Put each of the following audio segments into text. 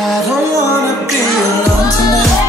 I don't wanna be alone tonight.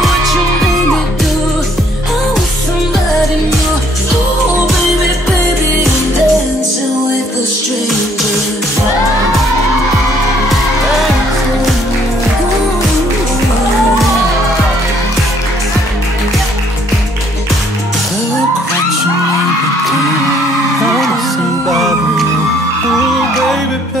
baby.